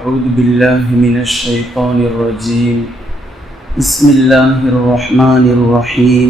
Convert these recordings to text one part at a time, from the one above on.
أعوذ بالله من الشيطان الرجيم بسم الله الرحمن الرحيم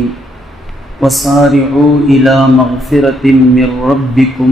وسارعوا إلى مغفرة من ربكم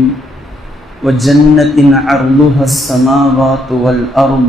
وجنة عرضها السماوات والأرض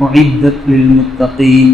أعدت للمتقين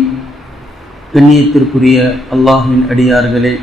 கண்ணியத்திற்குரிய அல்லாஹின் அடியார்களே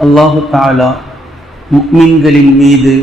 அல்லாஹு தாலா முக்மின்களின் மீது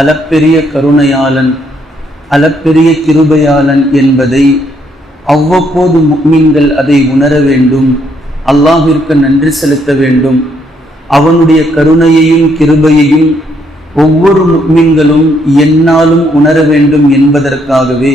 அளப்பெரிய கருணையாளன் அளப்பெரிய கிருபையாளன் என்பதை அவ்வப்போது மீன்கள் அதை உணர வேண்டும் அல்லாஹிற்கு நன்றி செலுத்த வேண்டும். அவனுடைய கருணையையும் கிருபையையும் ஒவ்வொரு மீன்களும் என்னாலும் உணர வேண்டும் என்பதற்காகவே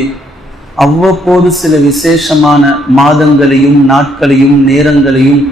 அவ்வப்போது சில விசேஷமான மாதங்களையும் நாட்களையும் நேரங்களையும்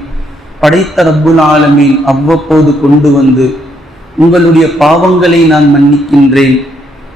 படைத்த ரப்புல் ஆலமீன் அவ்வப்போது கொண்டு வந்து உங்களுடைய பாவங்களை நான் மன்னிக்கின்றேன்.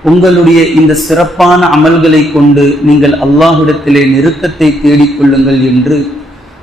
உங்களுடைய இந்த சிறப்பான அமல்களை கொண்டு நீங்கள் அல்லாஹிடத்திலே நெருக்கத்தை தேடிக்கொள்ளுங்கள் என்று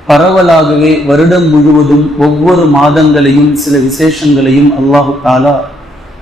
பரவலாகவே வருடம் முழுவதும் ஒவ்வொரு மாதங்களையும் சில விசேஷங்களையும் அல்லாஹு தாலா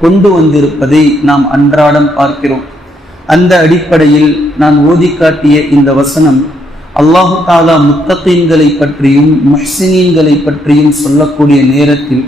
கொண்டு வந்திருப்பதை நாம் அன்றாடம் பார்க்கிறோம். அந்த அடிப்படையில் நான் ஓதி காட்டிய இந்த வசனம் அல்லாஹு தாலா முத்தகீன்களை பற்றியும் முஹ்சினீன்களை பற்றியும் சொல்லக்கூடிய நேரத்தில்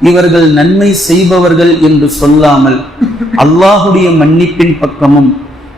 இவர்கள் நன்மை செய்பவர்கள் என்று சொல்லாமல் அல்லாஹுடைய மன்னிப்பின் பக்கமும்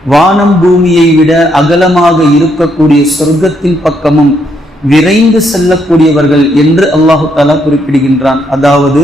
வானம் பூமியை விட அகலமாக இருக்கக்கூடிய சொர்க்கத்தின் பக்கமும் விரைந்து செல்லக்கூடியவர்கள் என்று அல்லாஹு தாலா குறிப்பிடுகின்றான். அதாவது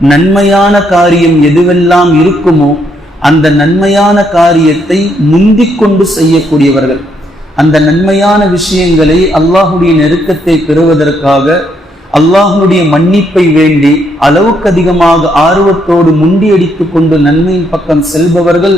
நன்மையான காரியம் எதுவெல்லாம் இருக்குமோ அந்த நன்மையான காரியத்தை முந்திக் கொண்டு செய்யக்கூடியவர்கள். அந்த நன்மையான விஷயங்களை அல்லாஹுடைய நெருக்கத்தை பெறுவதற்காக அல்லாஹனுடைய மன்னிப்பை வேண்டி அளவுக்கு அதிகமாக ஆர்வத்தோடு முண்டியடித்து கொண்டு நன்மையின் பக்கம் செல்பவர்கள்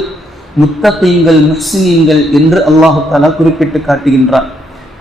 முத்தகைங்கள் முஸ்லிம்கள் என்று அல்லாஹு தாலா குறிப்பிட்டு காட்டுகின்றார்.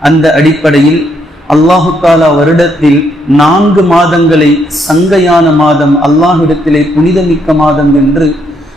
அந்த அடிப்படையில் அல்லாஹு தாலா வருடத்தில் நான்கு மாதங்களை சங்கையான மாதம் அல்லாஹிடத்திலே புனிதமிக்க மாதம் என்று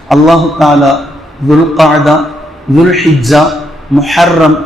அல்லாஹு தாலா துல்காதா துல்ஹிஜா முஹர்ரம்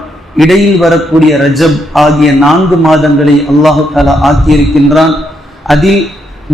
இடையில் வரக்கூடிய ரஜப் ஆகிய நான்கு மாதங்களை அல்லாஹு தாலா ஆக்கியிருக்கின்றான். அதில்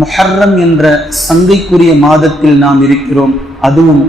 மொஹர்ரம் என்ற சங்கைக்குரிய மாதத்தில் நாம் இருக்கிறோம். அதுவும்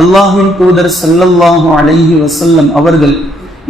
அல்லாஹின் தூதர் சல்லல்லாஹு அலஹி வசல்லம் அவர்கள்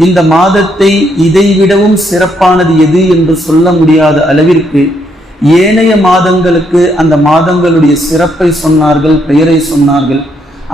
இந்த மாதத்தை இதைவிடவும் சிறப்பானது எது என்று சொல்ல முடியாத அளவிற்கு ஏனைய மாதங்களுக்கு அந்த மாதங்களுடைய சிறப்பை சொன்னார்கள் பெயரை சொன்னார்கள்.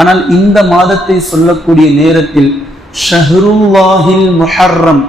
ஆனால் இந்த மாதத்தை சொல்லக்கூடிய நேரத்தில் ஷஹருல்லாஹில் முஹர்ரம்.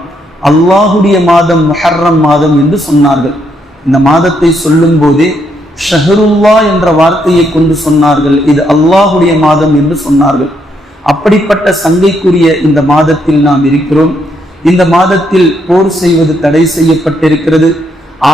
அல்லாஹுடைய மாதம் முஹர்ரம் மாதம் என்று சொன்னார்கள். இந்த மாதத்தை சொல்லும் போதே ஷஹருல்லா என்ற வார்த்தையை கொண்டு சொன்னார்கள். இது அல்லாஹுடைய மாதம் என்று சொன்னார்கள். அப்படிப்பட்ட சங்கைக்குரிய இந்த மாதத்தில் நாம் இருக்கிறோம். இந்த மாதத்தில் போர் செய்வது தடை செய்யப்பட்டிருக்கிறது.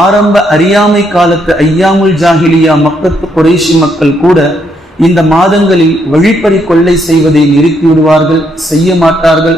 ஆரம்ப அறியாமை காலத்து ஐயாமுல் ஜாகிலியா மக்கத்து குறைஷி மக்கள் கூட இந்த மாதங்களில் வழிப்பறி கொள்ளை செய்வதை நிறுத்தி விடுவார்கள் செய்ய மாட்டார்கள்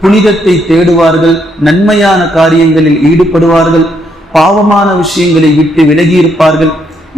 புனிதத்தை தேடுவார்கள் நன்மையான காரியங்களில் ஈடுபடுவார்கள் பாவமான விஷயங்களை விட்டு விலகி இருப்பார்கள்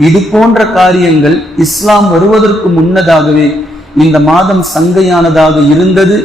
இது போன்ற காரியங்கள் இஸ்லாம் வருவதற்கு முன்னதாகவே இந்த மாதம் சங்கையானதாக இருந்தது.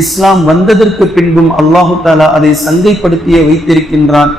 இஸ்லாம் வந்ததற்கு பின்பும் அல்லாஹு தாலா அதை சங்கைப்படுத்திய வைத்திருக்கின்றான்.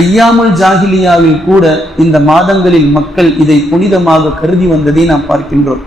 ஐயாமுல் ஜாகிலியாவில் கூட இந்த மாதங்களில் மக்கள் இதை புனிதமாக கருதி வந்ததை நாம் பார்க்கின்றோம்.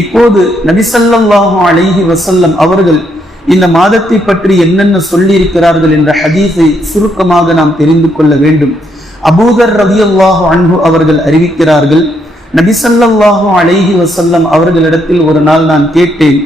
இப்போது நபிசல்லாஹு அலைஹி வசல்லம் அவர்கள் இந்த மாதத்தை பற்றி என்னென்ன சொல்லியிருக்கிறார்கள் என்ற ஹதீஸை சுருக்கமாக நாம் தெரிந்து கொள்ள வேண்டும். அபூதர் ரவி அல்லாஹு அன்பு அவர்கள் அறிவிக்கிறார்கள் நபிசல்லாஹு அலைஹி வசல்லம் அவர்களிடத்தில் ஒரு நாள் நான் கேட்டேன்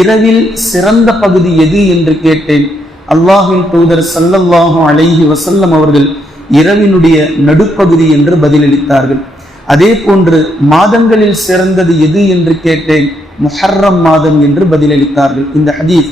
இரவில் சிறந்த பகுதி எது என்று கேட்டேன். அல்லாஹின் தூதர் சல்லல்லாஹு அலைஹி வசல்லம் அவர்கள் இரவினுடைய நடுப்பகுதி என்று பதிலளித்தார்கள். அதே போன்று மாதங்களில் சிறந்தது எது என்று கேட்டேன்? முஹர்ரம் மாதம் என்று பதிலளித்தார்கள். இந்த ஹதீஸ்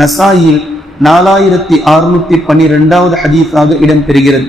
நசாயில் நாலாயிரத்தி அறுநூத்தி பன்னிரெண்டாவது ஹதீஸாக இடம்பெறுகிறது.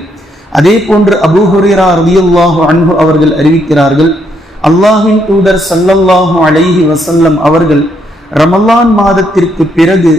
அதே போன்று அபு ஹுரேரா ரவியுல்லாஹு அன்பு அவர்கள் அறிவிக்கிறார்கள் அல்லாஹின் தூதர் சல்லல்லாஹு அலைஹி வசல்லம் அவர்கள் ரமலான் மாதத்திற்கு பிறகு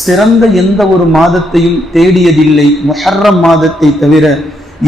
சிறந்த எந்த ஒரு மாதத்தையும் தேடியதில்லை. முஹர்ரம் மாதத்தை தவிர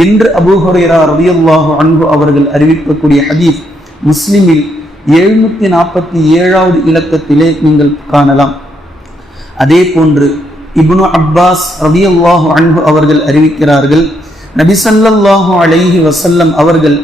என்று அபூஹுரேரா ரவியல்லாஹு அன்பு அவர்கள் அறிவிக்கக்கூடிய ஹதீஸ் முஸ்லிமில் எழுநூத்தி நாற்பத்தி ஏழாவது இலக்கத்திலே நீங்கள் காணலாம். அதே போன்று இப்னு அப்பாஸ் ரவியல்லாஹு அன்பு அவர்கள் அறிவிக்கிறார்கள் நபிசல்லாஹு அலைஹி வசல்லம் அவர்கள்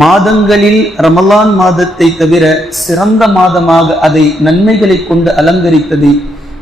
மாதங்களில் ரமலான் மாதத்தை தவிர சிறந்த மாதமாக அதை நன்மைகளை கொண்டு அலங்கரித்ததை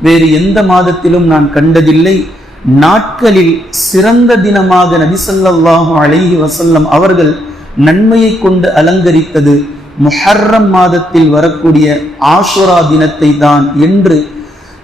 வேறு எந்த மாதத்திலும் நான் கண்டதில்லை. நாட்களில் சிறந்த தினமாக நபிசல்லாஹு அலஹி வசல்லம் அவர்கள் நன்மையை கொண்டு அலங்கரித்தது முஹர்ரம் மாதத்தில் வரக்கூடிய ஆஷுரா தினத்தை தான் என்று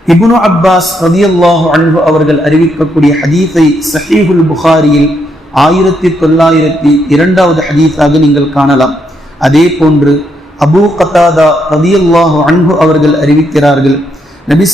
இபுனு அப்பாஸ் ரதியல்லாஹு அன்பு அவர்கள் அறிவிக்கக்கூடிய ஹதீஸை சஹீஹுல் புகாரியில் ஆயிரத்தி தொள்ளாயிரத்தி இரண்டாவது ஹதீஸாக நீங்கள் காணலாம். அதே போன்று அபூ கத்தாதா ரதியல்லாஹு அன்பு அவர்கள் அறிவிக்கிறார்கள் நபி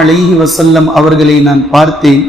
அலைஹி வசல்லம் அவர்களை நான் பார்த்தேன்.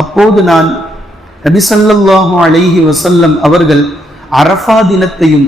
அப்போது நான் நபி ஸல்லல்லாஹு அலைஹி வசல்லம் அவர்கள் அரஃபா தினத்தையும்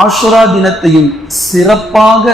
ஆஷுரா தினத்தையும் சிறப்பாக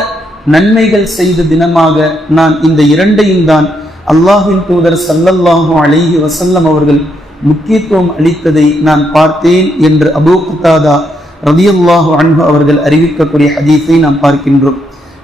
நன்மைகள் செய்த தினமாக நான் இந்த இரண்டையும் தான் அல்லாஹின் தூதர் சல்லல்லாஹு அலைஹி வசல்லம் அவர்கள் முக்கியத்துவம் அளித்ததை நான் பார்த்தேன் என்று அபூ குத்தாதா ரதியல்லாஹு அன்பு அவர்கள் அறிவிக்கக்கூடிய ஹதீஸை நாம் பார்க்கின்றோம்.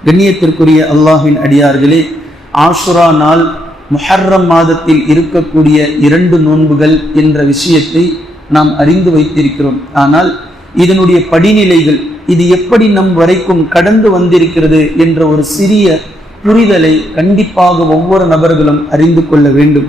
கண்ணியத்திற்குரிய அல்லாஹின் அடியார்களே ஆஷுரா நாள் முஹர்ரம் மாதத்தில் இருக்கக்கூடிய இரண்டு நோன்புகள் என்ற விஷயத்தை நாம் அறிந்து வைத்திருக்கிறோம். ஆனால் இதனுடைய படிநிலைகள் இது எப்படி நம் வரைக்கும் கடந்து வந்திருக்கிறது என்ற ஒரு சிறிய புரிதலை கண்டிப்பாக ஒவ்வொரு நபர்களும் அறிந்து கொள்ள வேண்டும்.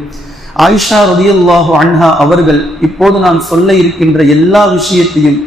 ஆயிஷா ரதியுல்லாஹு அன்ஹா அவர்கள் இப்போது நான் சொல்ல இருக்கின்ற எல்லா விஷயத்தையும்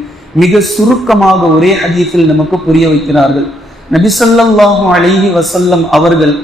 மிக சுருக்கமாக ஒரே ஹதீஸில் நமக்கு புரிய வைக்கிறார்கள். நபிசல்லாஹு அலைஹி வசல்லம் அவர்கள்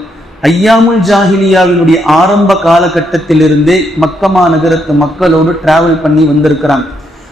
ஐயாமுல் ஜாஹிலியாவினுடைய ஆரம்ப காலகட்டத்திலிருந்தே மக்கமா நகரத்து மக்களோடு டிராவல் பண்ணி வந்திருக்கிறாங்க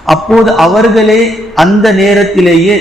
அப்போது அவர்களே அந்த நேரத்திலேயே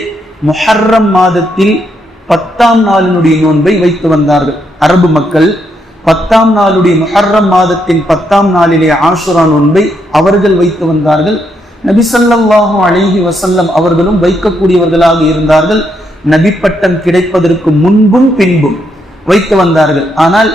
முஹர்ரம் மாதத்தில் பத்தாம் நாளினுடைய நோன்பை வைத்து வந்தார்கள். அரபு மக்கள் பத்தாம் நாளுடைய முஹர்ரம் மாதத்தின் பத்தாம் நாளிலே ஆசுரா நோன்பை அவர்கள் வைத்து வந்தார்கள். நபிசல்லாஹு அழகி வசல்லம் அவர்களும் வைக்கக்கூடியவர்களாக இருந்தார்கள். நபி பட்டம் கிடைப்பதற்கு முன்பும் பின்பும். வைத்து வந்தார்கள். ஆனால்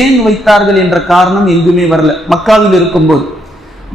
ஏன் வைத்தார்கள் என்ற காரணம் எங்குமே வரல. மக்காவில் இருக்கும்போது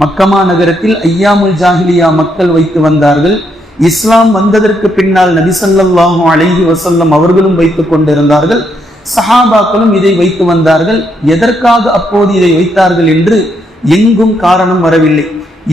மக்கமா நகரத்தில் ஐயாமுல் ஜாஹிலியா மக்கள் வைத்து வந்தார்கள். இஸ்லாம் வந்ததற்கு பின்னால் நபிசல்லாஹும் அழகி வசல்லம் அவர்களும் வைத்துக் கொண்டிருந்தார்கள். சஹாபாக்களும் இதை வைத்து வந்தார்கள். எதற்காக அப்போது இதை வைத்தார்கள் என்று எங்கும் காரணம் வரவில்லை.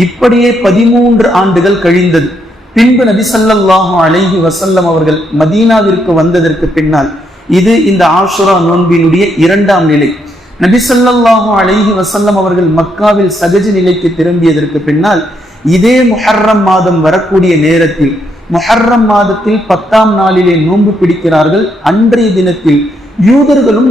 இப்படியே பதிமூன்று ஆண்டுகள் கழிந்தது. பின்பு நபிசல்லாஹும் அழகி வசல்லம் அவர்கள் மதீனாவிற்கு வந்ததற்கு பின்னால் இது இந்த ஆஷுரா நோன்பினுடைய இரண்டாம் நிலை. நபிசல்லாஹு அலைஹி வசல்லம் அவர்கள் மக்காவில் சகஜ நிலைக்கு திரும்பியதற்கு பின்னால் இதே முஹர்ரம் மாதம் வரக்கூடிய நேரத்தில் முஹர்ரம் மாதத்தில் பத்தாம் நாளிலே நோன்பு பிடிக்கிறார்கள். அன்றைய தினத்தில் யூதர்களும்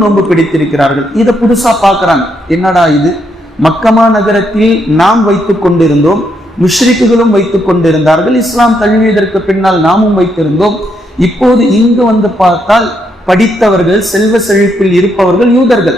நோன்பு பிடித்திருக்கிறார்கள். இதை புதுசா பார்க்கறாங்க. என்னடா இது? மக்கமா நகரத்தில் நாம் வைத்துக் கொண்டிருந்தோம் முஷ்ரிக்குகளும் வைத்துக் கொண்டிருந்தார்கள். இஸ்லாம் தழுவியதற்கு பின்னால் நாமும் வைத்திருந்தோம். இப்போது இங்கு வந்து பார்த்தால் படித்தவர்கள் செல்வ செழிப்பில் இருப்பவர்கள் யூதர்கள்.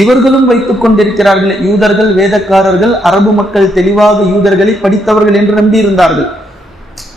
இவர்களும் வைத்துக் கொண்டிருக்கிறார்கள். யூதர்கள் வேதக்காரர்கள் அரபு மக்கள் தெளிவாக யூதர்களை படித்தவர்கள் என்று நம்பியிருந்தார்கள்.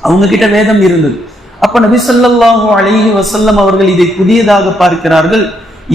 அவங்க கிட்ட வேதம் இருந்தது. அப்ப நபி சொல்லாஹு அலைஹி வசல்லம் அவர்கள் இதை புதியதாக பார்க்கிறார்கள்.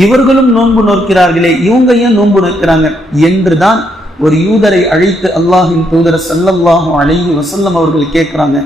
இவர்களும் நோன்பு நோக்கிறார்களே இவங்க ஏன் நோன்பு நோக்கிறாங்க என்றுதான் ஒரு யூதரை அழைத்து அல்லாஹின் தூதர் ஸல்லல்லாஹு அழகி வசல்லம் அவர்கள் கேட்கிறாங்க.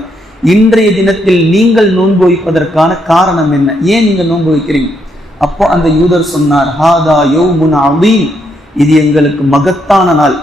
இன்றைய தினத்தில் நீங்கள் நோன்பு வைப்பதற்கான காரணம் என்ன? ஏன் நீங்க நோன்பு வைக்கிறீங்க? அப்போ அந்த யூதர் சொன்னார் ஹாதா யௌமுன் அதீம் இது எங்களுக்கு மகத்தான நாள்.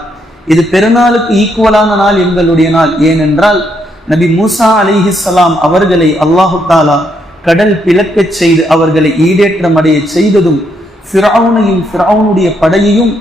இது பெருநாளுக்கு ஈக்குவலான நாள் எங்களுடைய நாள். ஏனென்றால் நபி மூசா அலிஹிஸ்ஸலாம் அவர்களை அல்லாஹு தாலா கடல் பிளக்கச் செய்து அவர்களை ஈடேற்றம் அடைய செய்ததும் ஃபிரௌனையும் ஃபிரௌனுடைய படையையும்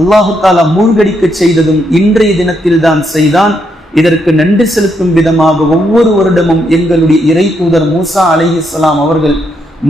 அல்லாஹு தாலா மூழ்கடிக்க செய்ததும் இன்றைய தினத்தில் தான் செய்தான். இதற்கு நன்றி செலுத்தும் விதமாக ஒவ்வொரு வருடமும் எங்களுடைய இறை தூதர் மூசா அலைஹிஸ்ஸலாம் அவர்கள்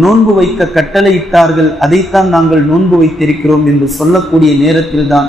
நோன்பு வைக்க கட்டளையிட்டார்கள். அதைத்தான் நாங்கள் நோன்பு வைத்திருக்கிறோம் என்று சொல்லக்கூடிய நேரத்தில் தான்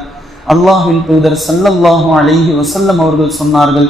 அல்லாஹின் தூதர் சல்லல்லாஹு அலைஹி வசல்லம் அவர்கள் சொன்னார்கள்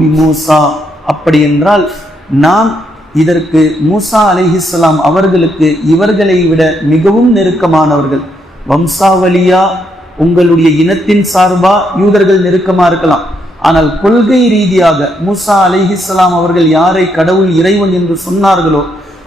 பி மூசா. அப்படி என்றால் நாம் இதற்கு மூசா அலைஹிஸ்ஸலாம் அவர்களுக்கு இவர்களை விட மிகவும் நெருக்கமானவர்கள். வம்சாவளியா உங்களுடைய இனத்தின் சார்பா யூதர்கள் நெருக்கமா இருக்கலாம். ஆனால் கொள்கை ரீதியாக மூசா அலிஹிஸ்லாம் அவர்கள் யாரை கடவுள் இறைவன் என்று சொன்னார்களோ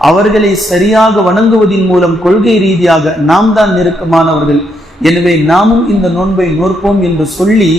அவர்களை சரியாக வணங்குவதன் மூலம் கொள்கை ரீதியாக நாம் தான் நெருக்கமானவர்கள். எனவே நாமும் இந்த நோன்பை நோற்போம் என்று சொல்லி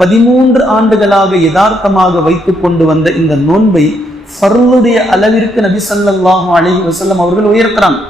பதிமூன்று ஆண்டுகளாக யதார்த்தமாக வைத்து கொண்டு வந்த இந்த நோன்பை ஃபர்லுடைய அளவிற்கு நபி சல்லாஹூ அலஹி வசல்லம் அவர்கள் உயர்த்துறாங்க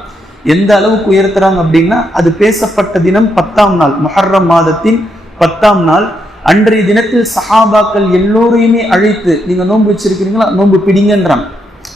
எந்த அளவுக்கு உயர்த்துறாங்க அப்படின்னா அது பேசப்பட்ட தினம் பத்தாம் நாள் மொஹர்ரம் மாதத்தின் பத்தாம் நாள். அன்றைய தினத்தில் சஹாபாக்கள் எல்லோரையுமே அழைத்து நீங்க நோன்பு வச்சிருக்கிறீங்களா? நோன்பு பிடிங்கன்றாங்க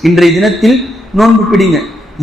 இன்றைய தினத்தில் நோன்பு பிடிங்க.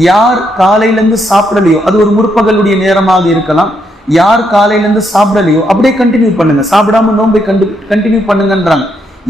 யார் காலையிலேருந்து சாப்பிடலையோ அது ஒரு முற்பகலுடைய நேரமாக இருக்கலாம். யார் காலையிலேருந்து சாப்பிடலையோ அப்படியே கண்டினியூ பண்ணுங்க. சாப்பிடாம நோன்பை கண்டு கண்டினியூ பண்ணுங்கன்றாங்க.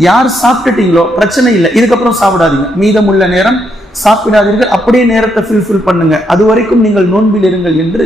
யார் சாப்பிட்டுட்டீங்களோ பிரச்சனை இல்லை. இதுக்கப்புறம் சாப்பிடாதீங்க. மீதமுள்ள நேரம் சாப்பிடாதீர்கள் அப்படியே நேரத்தை ஃபில்ஃபில் பண்ணுங்க. அது வரைக்கும் நீங்கள் நோன்பில் இருங்கள் என்று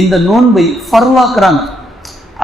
இந்த நோன்பை ஃபர்வாக்குறாங்க.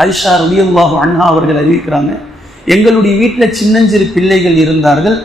ஐஷா ரலியல்லாஹு அண்ணா அவர்கள் அறிவிக்கிறாங்க. எங்களுடைய வீட்டில் சின்னஞ்சிறு பிள்ளைகள் இருந்தார்கள்.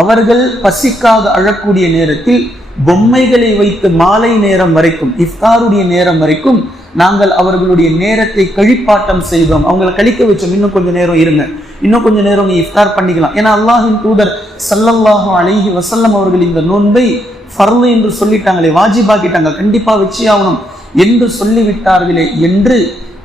அவர்கள் பசிக்காக அழக்கூடிய நேரத்தில் பொம்மைகளை வைத்து மாலை நேரம் வரைக்கும் இஃப்தாருடைய நேரம் வரைக்கும் நாங்கள் அவர்களுடைய நேரத்தை கழிப்பாட்டம் செய்தோம். அவங்களை கழிக்க வச்சோம். இன்னும் கொஞ்சம் நேரம் இருங்க. இன்னும் கொஞ்சம் நேரம் நீ இஃப்தார் பண்ணிக்கலாம். ஏன்னா அல்லாஹின் தூதர் சல்லல்லாஹு அலைஹி வசல்லம் அவர்கள் இந்த நோன்பை ஃபர்லு என்று சொல்லிட்டாங்களே வாஜிபாக்கிட்டாங்க கண்டிப்பா வச்சு ஆகணும் என்று சொல்லிவிட்டார்களே என்று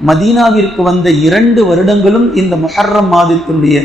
மதீனாவிற்கு வந்த இரண்டு வருடங்களும் இந்த மொஹர்ரம் மாதத்தினுடைய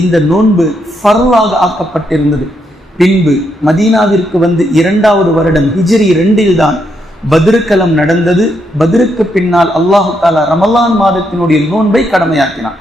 இந்த நோன்பு ஃபர்லாக ஆக்கப்பட்டிருந்தது. பின்பு மதீனாவிற்கு வந்து இரண்டாவது வருடம் ஹிஜ்ரி இரண்டில் தான் பதிருக்கலம் நடந்தது. பதிருக்கு பின்னால் அல்லாஹு தாலா ரமலான் மாதத்தினுடைய நோன்பை கடமையாக்கினான்.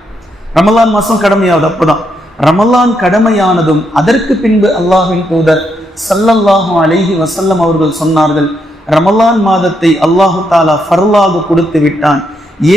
ரமலான் மாதம் கடமையாவது அப்போதான். ரமலான் கடமையானதும் அதற்கு பின்பு அல்லாஹின் தூதர் சல்லல்லாஹு அலைஹி வசல்லம் அவர்கள் சொன்னார்கள் ரமலான் மாதத்தை அல்லாஹு தாலா ஃபர்லாக கொடுத்து விட்டான்.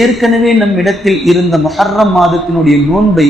ஏற்கனவே நம் இடத்தில் இருந்த மொஹர்ரம் மாதத்தினுடைய நோன்பை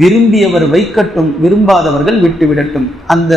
விரும்பியவர் வைக்கட்டும் விரும்பாதவர்கள் விட்டுவிடட்டும் அந்த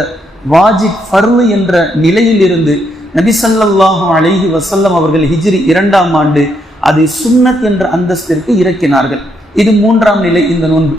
வாஜிப் ஃபர்லு என்ற நிலையில் இருந்து நபிசல்லாஹு அலைஹி வசல்லம் அவர்கள் ஹிஜ்ரி இரண்டாம் ஆண்டு அதை சுன்னத் என்ற அந்தஸ்திற்கு இறக்கினார்கள். இது மூன்றாம் நிலை இந்த நோன்பு.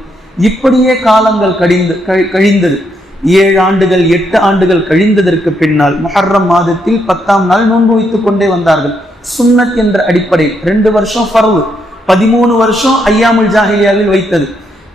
இப்படியே காலங்கள் கழிந்து கழிந்தது. ஏழு ஆண்டுகள் எட்டு ஆண்டுகள் கழிந்ததற்கு பின்னால் மொஹர்ரம் மாதத்தில் பத்தாம் நாள் நோன்பு வைத்துக் கொண்டே வந்தார்கள். சுன்னத் என்ற அடிப்படை ரெண்டு வருஷம் ஃபர்வு பதிமூணு வருஷம் ஐயாமுல் ஜாஹிலியாவில் வைத்தது.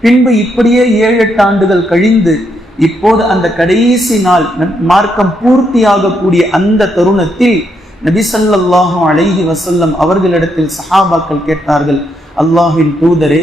பின்பு இப்படியே ஏழு எட்டு ஆண்டுகள் கழிந்து இப்போது அந்த கடைசி நாள் மார்க்கம் பூர்த்தியாகக்கூடிய அந்த தருணத்தில் நபிசல்லாஹும் அலைஹி வசல்லம் அவர்களிடத்தில் சஹாபாக்கள் கேட்டார்கள் அல்லாஹின் தூதரே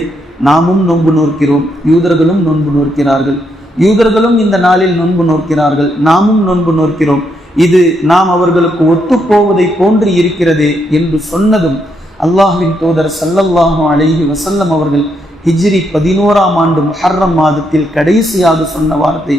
நாமும் நோன்பு நோக்கிறோம். யூதர்களும் நோன்பு நோக்கிறார்கள். யூதர்களும் இந்த நாளில் நோன்பு நோக்கிறார்கள். நாமும் நோன்பு நோக்கிறோம். இது நாம் அவர்களுக்கு ஒத்து போவதை போன்று இருக்கிறதே என்று சொன்னதும் அல்லாஹுவின் தூதர் சல்லல்லாஹு அலைஹி வசல்லம் அவர்கள் ஹிஜ்ரி பதினோராம் ஆண்டு முஹர்ரம் மாதத்தில் கடைசியாக சொன்ன வார்த்தை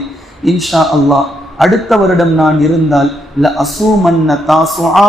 இன்ஷா அல்லாஹ் அடுத்த வருடம் நான் இருந்தால் ல அசூமன்ன தாசுஆ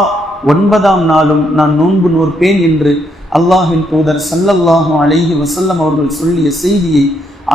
ஒன்பதாம் நாளும் நான் நோன்பு நோற்பேன் என்று அல்லாஹின் தூதர் சல்லல்லாஹு அலைஹி வசல்லம் அவர்கள் சொல்லிய செய்தியை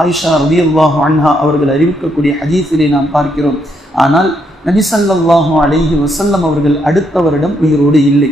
ஆயிஷா ரபி அல்லாஹு அன்ஹா அவர்கள் அறிவிக்கக்கூடிய ஹதீஸிலே நாம் பார்க்கிறோம். ஆனால் நபி சல்லாஹு அலைஹி வசல்லம் அவர்கள் அடுத்த வருடம் உயிரோடு இல்லை.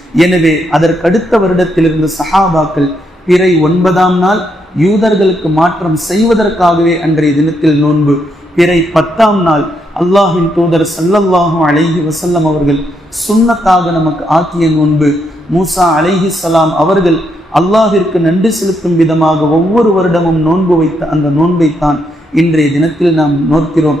எனவே அதற்கு அடுத்த வருடத்திலிருந்து சஹாபாக்கள் பிறை ஒன்பதாம் நாள் யூதர்களுக்கு மாற்றம் செய்வதற்காகவே அன்றைய தினத்தில் நோன்பு. பிறை பத்தாம் நாள் அல்லாஹின் தூதர் சல்லல்லாஹு அலைஹி வசல்லம் அவர்கள் சுண்ணத்தாக நமக்கு ஆக்கிய நோன்பு. மூசா அலைஹி சலாம் அவர்கள் அல்லாஹிற்கு நன்றி செலுத்தும் விதமாக ஒவ்வொரு வருடமும் நோன்பு வைத்த அந்த நோன்பை தான் இன்றைய தினத்தில் நாம் நோக்கிறோம்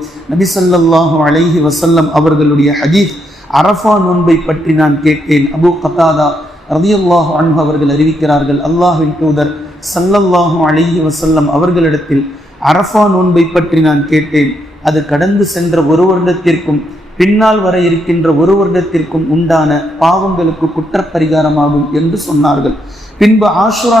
நபிசல்லாஹு அலைஹி வசல்லம் அவர்களுடைய ஹதீஸ் அரஃபா நோன்பை பற்றி நான் கேட்டேன். அபு கத்தாதா ரதியுல்லாஹு அன்பு அவர்கள் அறிவிக்கிறார்கள் அல்லாஹின் தூதர் சல்லல்லாஹு அலைஹி வசல்லம் அவர்களிடத்தில் அரஃபா நோன்பை பற்றி நான் கேட்டேன். அது கடந்து சென்ற ஒரு வருடத்திற்கும் பின்னால் வர இருக்கின்ற ஒரு வருடத்திற்கும் உண்டான பாவங்களுக்கு குற்றப்பரிகாரமாகும் என்று சொன்னார்கள். பின்பு ஆசுரா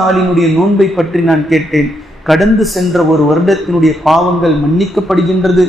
நாளினுடைய நோன்பை பற்றி நான் கேட்டேன். கடந்து சென்ற ஒரு வருடத்தினுடைய பாவங்கள் மன்னிக்கப்படுகின்றது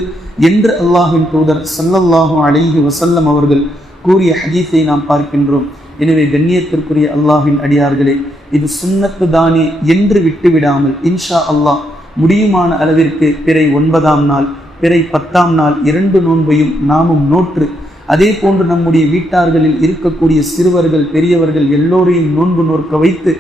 என்று அல்லாஹின் தூதர் சல்லல்லாஹு அலைஹி வசல்லம் அவர்கள் கூறிய ஹதீஸை நாம் பார்க்கின்றோம். எனவே கண்ணியத்திற்குரிய அல்லாஹின் அடியார்களே இது சுண்ணத்து தானே என்று விட்டுவிடாமல் இன்ஷா அல்லாஹ் முடியுமான அளவிற்கு பிறை ஒன்பதாம் நாள் பிறை பத்தாம் நாள் இரண்டு நோன்பையும் நாமும் நோற்று. அதே போன்று நம்முடைய வீட்டார்களில் இருக்கக்கூடிய சிறுவர்கள் பெரியவர்கள் எல்லோரையும் நோன்பு நோக்க வைத்து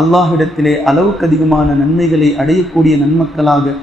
அல்லாஹிடத்திலே அளவுக்கு அதிகமான நன்மைகளை அடையக்கூடிய நன்மக்களாக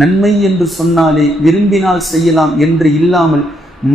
நன்மை என்று சொன்னாலே விரும்பினால் செய்யலாம் என்று இல்லாமல்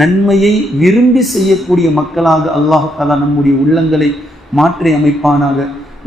நன்மையை விரும்பி செய்யக்கூடிய மக்களாக அல்லாஹ் தாலா நம்முடைய உள்ளங்களை மாற்றி அமைப்பானாக.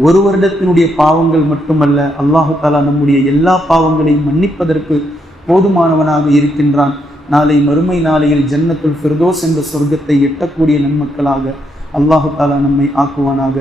ஒரு வருடத்தினுடைய பாவங்கள் மட்டுமல்ல அல்லாஹு தாலா நம்முடைய எல்லா பாவங்களையும் மன்னிப்பதற்கு போதுமானவனாக இருக்கின்றான். நாளை மறுமை நாளையில் ஜன்னத்துல் ஃபிர்தோஸ் என்ற சொர்க்கத்தை எட்டக்கூடிய நன்மக்களாக அல்லாஹு தாலா நம்மை ஆக்குவானாக.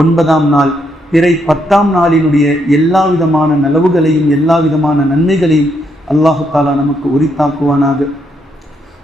ஒன்பதாம் நாள் பிறை பத்தாம் நாளினுடைய எல்லா விதமான நலவுகளையும் எல்லா விதமான நன்மைகளையும் அல்லாஹு தாலா நமக்கு உரித்தாக்குவானாக.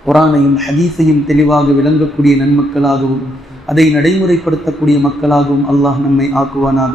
குரானையும் ஹதீஸையும் தெளிவாக விளங்கக்கூடிய நன்மக்களாகவும் அதை நடைமுறைப்படுத்தக்கூடிய மக்களாகவும் அல்லாஹ் நம்மை ஆக்குவானாக.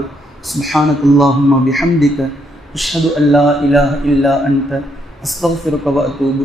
சுஹானக் அல்லாஹும் பிஹம்திக அஷ்ஹது அல்லா இலாஹ இல்லா அன்த Astaghfiruka wa atubu